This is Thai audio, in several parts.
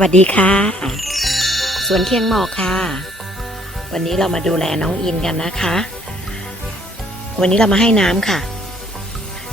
วัสดีค่ะ สวนเคียงหมอกค่ะ วันนี้เรามาดูแลน้องอินกันนะคะ วันนี้เรามาให้น้ำค่ะ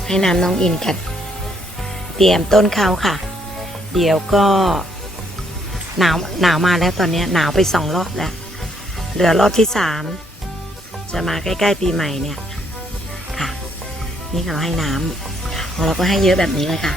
ให้น้ำน้องอินกัน เตรียมต้นเขาค่ะ เดี๋ยวก็หนาวหนาวมาแล้วตอนนี้หนาวไปสองรอบแล้ว เหลือรอบที่สามจะมาใกล้ ๆ ปีใหม่เนี่ยค่ะ นี่เราให้น้ำของเราก็ให้เยอะแบบนี้เลยค่ะ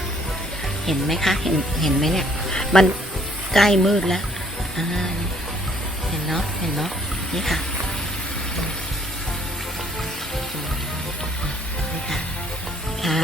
เห็นไหมคะ เห็นเห็นไหมเนี่ย มัน ใกล้มืดแล้วเห็นเนาะเห็นเนาะนี่ค่ะนี่ค่ะค่ะ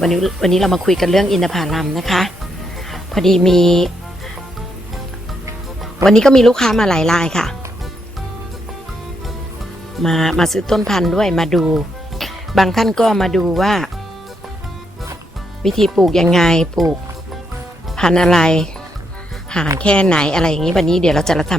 วันนี้วันนี้เรามาคุยกันเรื่องอินทผลัมนะคะ พอดีมี วันนี้ก็มีลูกค้ามาหลายรายค่ะ มามาซื้อต้นพันธุ์ด้วยมาดู บางท่านก็มาดูว่า วิธีปลูกยังไงปลูกพันธุ์อะไร ห่างแค่ไหนอะไรอย่างนี้วันนี้เดี๋ยวเราจะท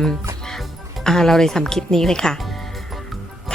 ำเราเลยทำคลิปนี้เลยค่ะ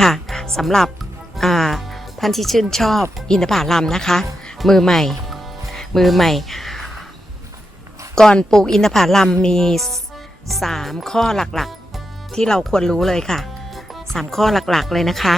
ค่ะสำหรับท่านที่ชื่นชอบอินทผลัมนะคะ มือใหม่ มือใหม่ ก่อนปลูกอินทผลัมมีสามข้อหลักๆ ที่เราควรรู้เลยค่ะสามข้อหลักๆเลยนะคะ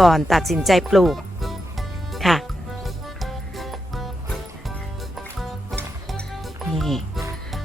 ก่อนตัดสินใจปลูก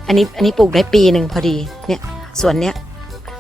อันนี้อันนี้ปลูกได้ปีหนึ่งพอดี เนี่ยส่วนเนี้ย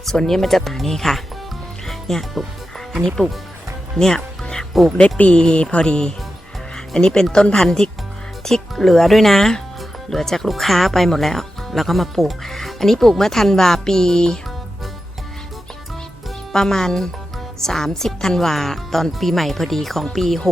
ส่วนนี้มันจะตานี่ค่ะ เนี่ยปลูก อันนี้ปลูก เนี่ยปลูกได้ปีพอดี อันนี้เป็นต้นพันธุ์ที่ที่เหลือด้วยนะ เหลือจากลูกค้าไปหมดแล้ว เราก็มาปลูก อันนี้ปลูกเมื่อธันวาปี ประมาณ 30ธันวาตอนปีใหม่พอดีของปี 6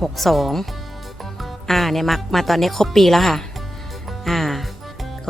62อ่าเนี่ยมามาตอนนี้ครบปีแล้วค่ะ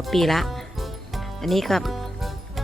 ก็ปีละ อันนี้ก็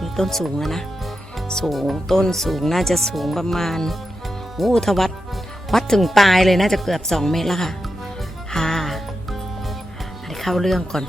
มีต้นสูงแล้วนะ สูงต้นสูงน่าจะสูงประมาณวู้ทวัดวัดถึงปลายเลยน่าจะเกือบสองเมตรแล้วค่ะค่ะอันนี้เข้าเรื่องก่อน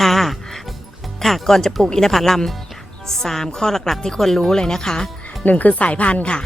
ค่ะ ค่ะก่อนจะปลูกอินทผลัมสามข้อหลักๆ ที่ควรรู้เลยนะคะหนึ่งคือสายพันธุ์ค่ะ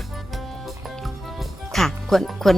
ค่ะควรควร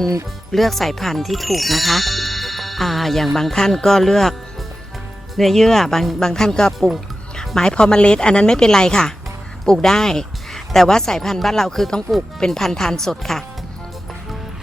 เลือกสายพันธุ์ที่ถูกนะคะอ่าอย่างบางท่านก็เลือก เนื้อเยื่อบางบางท่านก็ปลูกไม้พอเมล็ด อันนั้นไม่เป็นไรค่ะ ปลูกได้ แต่ว่าสายพันธุ์บ้านเราคือต้องปลูกเป็นพันธุ์ทานสดค่ะ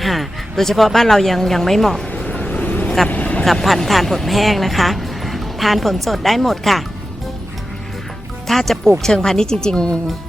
ฮะโดยเฉพาะบ้านเรายังยังไม่เหมาะกับกับพันธุ์ทานผลแห้งนะคะ ทานผลสดได้หมดค่ะ ถ้าจะปลูกเชิงพันธุ์นี่จริง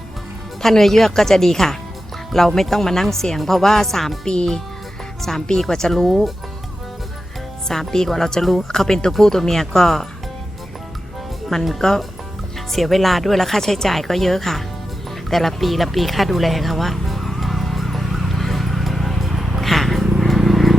ๆ ถ้าเนื้อเยื่อก็จะดีค่ะ เราไม่ต้องมานั่งเสี่ยง เพราะว่า 3 ปี 3 ปีกว่าจะรู้ 3 ปีกว่าเราจะรู้เขาเป็นตัวผู้ตัวเมียก็ มันก็เสียเวลาด้วยแล้วค่าใช้จ่ายก็เยอะค่ะ แต่ละปีละปีค่าดูแลค่ะว่า ค่ะ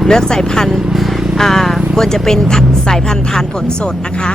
เลือกสายพันธุ์ควรจะเป็นสายพันธุ์ทานผลสดนะคะ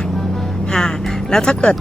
ค่ะแล้วถ้าเกิด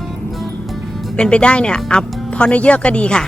เป็นไปได้เนี่ยเอาพอเนื้อเยื่อก็ดีค่ะ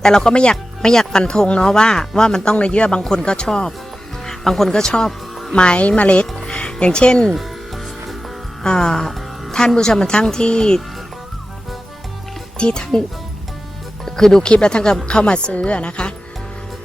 แต่เราก็ไม่อยากไม่อยากฟันธงเนาะว่าว่ามันต้องเนื้อเยื่อบางคนก็ชอบ บางคนก็ชอบไม้เมล็ด อย่างเช่นอ่า ท่านผู้ชมท่านที่ที่ท่านคือดูคลิปแล้วท่านก็เข้ามาซื้อนะคะ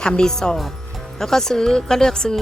ทำรีสอร์ทแล้วก็ซื้อก็เลือกซื้อ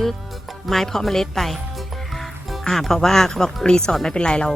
ไม้เพาะเมล็ดไป อ่า เพราะว่าเขาบอกรีสอร์ทไม่เป็นไรเรา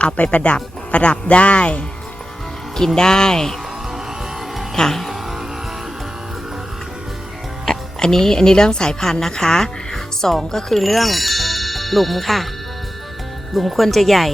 เอาไปประดับประดับได้ กินได้ค่ะอะอันนี้อันนี้เรื่องสายพันธุ์นะคะสองก็คือเรื่องหลุมค่ะ หลุมควรจะใหญ่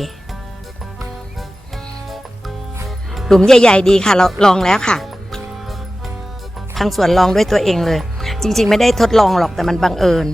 หลุมใหญ่ ๆ ดีค่ะ เราลองแล้วค่ะ ทางสวนลองด้วยตัวเองเลย จริง ๆ ไม่ได้ทดลองหรอกแต่มันบังเอิญ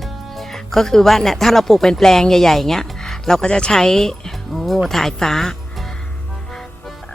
ก็คือว่าเนี่ยถ้าเราปลูกเป็นแปลงใหญ่ๆอย่างเงี้ย เราก็จะใช้ โอ้ถ่ายฟ้า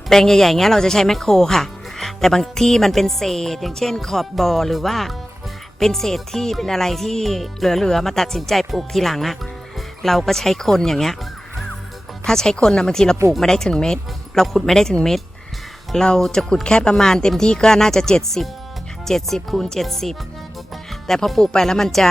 แปลงใหญ่ๆอย่างเงี้ยเราจะใช้แมคโครค่ะ แต่บางที่มันเป็นเศษ อย่างเช่นขอบบอ่อหรือว่าเป็นเศษที่เป็นอะไรที่เหลือ ๆ มาตัดสินใจปลูกทีหลังอะเราก็ใช้คนอย่างเงี้ย ถ้าใช้คนนะบางทีเราปลูกไม่ได้ถึงเม็ด เราขุดไม่ได้ถึงเม็ด เราจะขุดแค่ประมาณเต็มที่ก็น่าจะ 70 70คูณ70 แต่พอปลูกไปแล้วมันจะ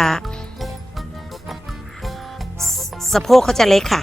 สะโพกเขาจะเล็กค่ะ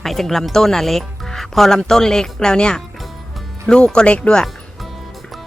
หมายถึงลำต้นอะเล็ก พอลำต้นเล็กแล้วเนี่ย ลูกก็เล็กด้วย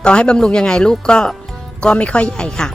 ต่อให้บำรุงยังไงลูกก็ก็ไม่ค่อยใหญ่ค่ะ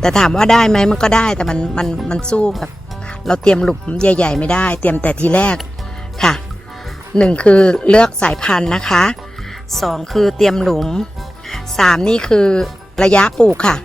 แต่ถามว่าได้ไหมมันก็ได้แต่มันมันมันสู้แบบเราเตรียมหลุมใหญ่ ๆ ไม่ได้ เตรียมแต่ทีแรกค่ะหนึ่งคือเลือกสายพันธุ์นะคะ สองคือเตรียมหลุมสามนี่คือระยะปลูกค่ะ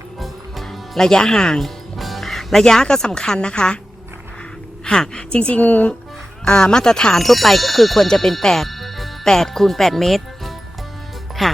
ระยะห่าง ระยะก็สำคัญนะคะค่ะจริงๆมาตรฐานทั่วไปก็คือควรจะเป็น 8 8คูณ8เมตรค่ะ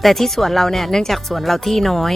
แต่ที่สวนเราเนี่ยเนื่องจากสวนเราที่น้อย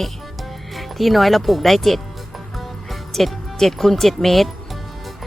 ที่น้อยเราปลูกได้ 7 7 7คูณ7เมตร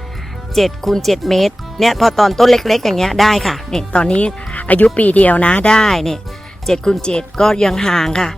7คูณ7เมตรเนี่ยพอตอนต้นเล็ก ๆ อย่างเงี้ยได้ค่ะเนี่ยตอนนี้ อายุปีเดียวนะได้เนี่ย7คูณ7ก็ยังห่างค่ะ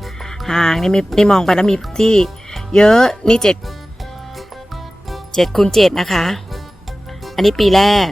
ห่างนี่มีนี่มองไปแล้วมีที่เยอะนี่เจ็ดเจ็ดคูณเจ็ดนะคะ อันนี้ปีแรก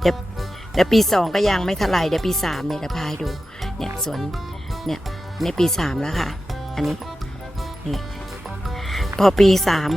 เดี๋ยวเดี๋ยวปีสองก็ยังไม่เท่าไรเดี๋ยวปีสามเนี่ยเดี๋ยวพาให้ดูเนี่ยสวนเนี่ยในปีสามแล้วค่ะ อันนี้นี่พอปีสาม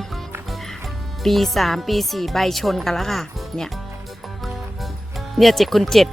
ปีสามปีสี่ใบชนกันแล้วค่ะ เนี่ยเนี่ยเจ็ดคูณเจ็ด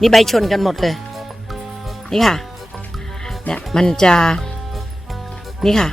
นี่ใบชนกันหมดเลย นี่ค่ะ เนี่ยมันจะนี่ค่ะ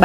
ใบ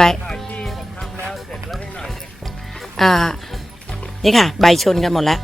อ่านี่ค่ะ ใบชนกันหมดแล้ว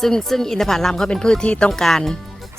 ซึ่งซึ่งอินทผลัมเขาเป็นพืชที่ต้องการ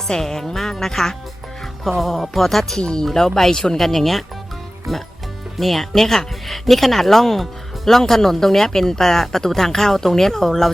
แสงมากนะคะ พอพอถ้าทีแล้วใบชนกันอย่างเงี้ยเนี่ยเนี่ยค่ะ นี่ขนาดล่องล่องถนนตรงเนี้ยเป็นประประตูทางเข้าตรงเนี้ยเราเรา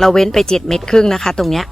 เราเว้นไปเจ็ดเมตรครึ่งนะคะ ตรงเนี้ย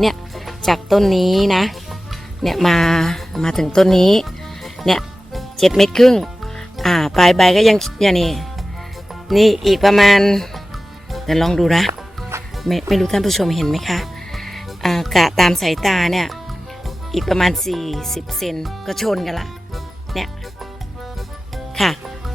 เนี่ยจากต้นนี้นะ เนี่ยมามาถึงต้นนี้ เนี่ยเจ็ดเมตรครึ่ง อ่าปลายใบก็ยังอย่างนี้นี่อีกประมาณเดี๋ยวลองดูนะ ไม่ไม่รู้ท่านผู้ชมเห็นไหมคะอ่ากะตามสายตาเนี่ยอีกประมาณ 40 เซนก็ชนกันละเนี่ยค่ะ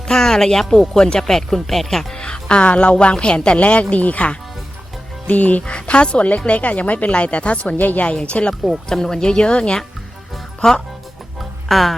ถ้าระยะปลูกควรจะ8คูณ8ค่ะอ่าเราวางแผนแต่แรกดีค่ะ ดี ถ้าส่วนเล็กๆอะยังไม่เป็นไรแต่ถ้าส่วนใหญ่ ๆ อย่างเช่นเราปลูกจำนวนเยอะๆเงี้ยเพราะอ่า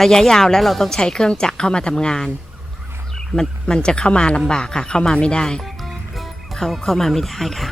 ระยะยาวแล้วเราต้องใช้เครื่องจักรเข้ามาทำงาน มันมันจะเข้ามาลำบากค่ะ เข้ามาไม่ได้ เขาเข้ามาไม่ได้ค่ะ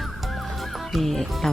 นี่เรา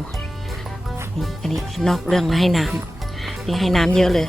อันนี้นอกเรื่องนะให้น้ำนี่ให้น้ำเยอะเลย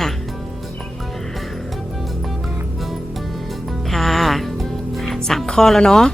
ค่ะ ค่ะสามข้อแล้วเนาะ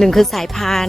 หนึ่งคือสายพัน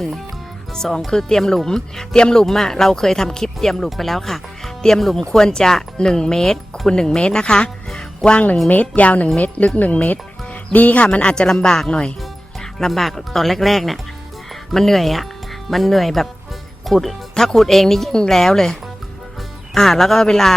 สองคือเตรียมหลุม เตรียมหลุมอะ่ะเราเคยทำคลิปเตรียมหลุมไปแล้วค่ะ เตรียมหลุมควรจะ 1 เมตรคูณ1เมตรนะคะ กว้าง 1 เมตร ยาว 1 เมตร ลึก 1 เมตร ดีค่ะ มันอาจจะลำบากหน่อยลำบากตอนแรกๆเนี่ย มันเหนื่อยอะ่ะ มันเหนื่อยแบบขุดถ้าขุดเองนี่ยิ่งแล้วเลย อ่า แล้วก็เวลา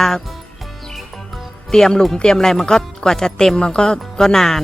เตรียมหลุมเตรียมอะไรมันก็กว่าจะเต็มมันก็ก็นาน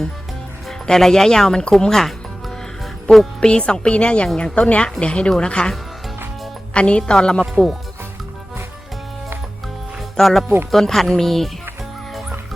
แต่ระยะยาวมันคุ้มค่ะ ปลูกปีสองปีเนี่ยอย่างอย่างต้นเนี้ยเดี๋ยวให้ดูนะคะ อันนี้ตอนเรามาปลูก ตอนเราปลูกต้นพันธุ์มี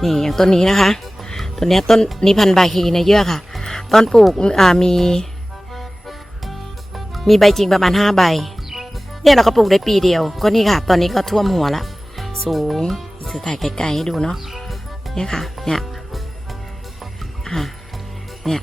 นี่อย่างต้นนี้นะคะต้นเนี้ยต้นนี้พันธุ์บาฮีในเยื่อค่ะ ตอนปลูกอ่ามี มีใบจริงประมาณห้าใบ เนี่ยเราก็ปลูกได้ปีเดียว ก็นี่ค่ะ ตอนนี้ก็ท่วมหัวละ สูงสือถ่ายไกลๆให้ดูเนาะเนี่ยค่ะ เนี่ยอ่าเนี่ย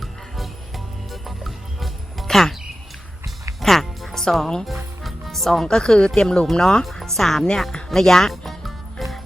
สองสองก็คือเตรียมหลุมเนาะสามเนี่ยระยะ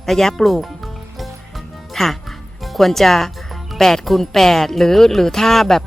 ระยะปลูกค่ะ ควรจะ8คูณ8หรือหรือถ้าแบบ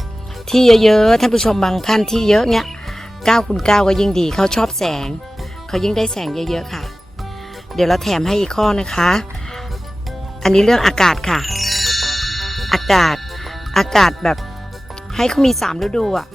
ที่เยอะๆท่านผู้ชมบางท่านที่เยอะเนี่ย9คูณ9ก็ยิ่งดีเขาชอบแสง เขายิ่งได้แสงเยอะๆค่ะ เดี๋ยวเราแถมให้อีกข้อนะคะ อันนี้เรื่องอากาศค่ะ อากาศอากาศแบบให้เขามีสามฤดูอะ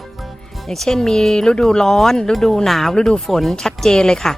อย่างเช่นมีฤดูร้อน ฤดูหนาว ฤดูฝนชัดเจนเลยค่ะ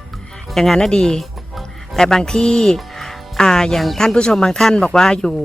อย่างนั้นน่ะดี แต่บางที่อ่าอย่างท่านผู้ชมบางท่านบอกว่าอยู่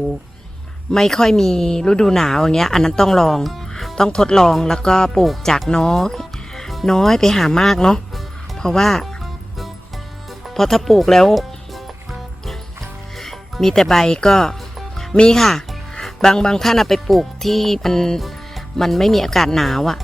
ไม่ค่อยมีฤดูหนาวอย่างเงี้ย อันนั้นต้องลองต้องทดลองแล้วก็ปลูกจากน้อยน้อยไปหามากเนาะเพราะว่า พอถ้าปลูกแล้ว มีแต่ใบก็มีค่ะ บางบางท่านเอาไปปลูกที่มันมันไม่มีอากาศหนาวอะ่ะ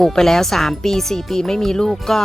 ลูกไปแล้วสามปีสี่ปีไม่มีลูกก็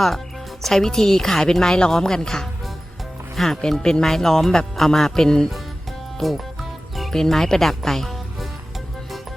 ใช้วิธีขายเป็นไม้ล้อมกันค่ะค่ะเป็นเป็นไม้ล้อมแบบเอามาเป็นปลูกเป็นไม้ประดับไป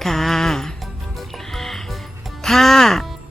ค่ะ ถ้า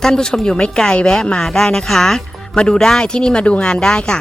ท่านผู้ชมอยู่ไม่ไกลแวะมาได้นะคะ มาดูได้ที่นี่มาดูงานได้ค่ะ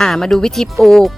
อ่ามาดูวิธีปลูก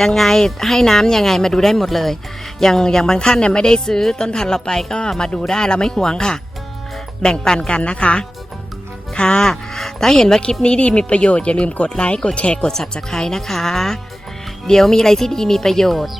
ยังไงให้น้ำยังไงมาดูได้หมดเลย อย่างอย่างบางท่านเนี่ยไม่ได้ซื้อต้นพันธุ์เราไปก็มาดูได้เราไม่หวงค่ะ แบ่งปันกันนะคะ ค่ะ ถ้าเห็นว่าคลิปนี้ดีมีประโยชน์อย่าลืมกดไลค์ กดแชร์ กด subscribe นะคะ เดี๋ยวมีอะไรที่ดีมีประโยชน์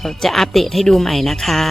เราจะอัปเดตให้ดูใหม่นะคะ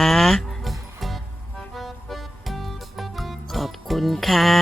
ขอบคุณค่ะ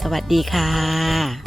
สวัสดีค่ะ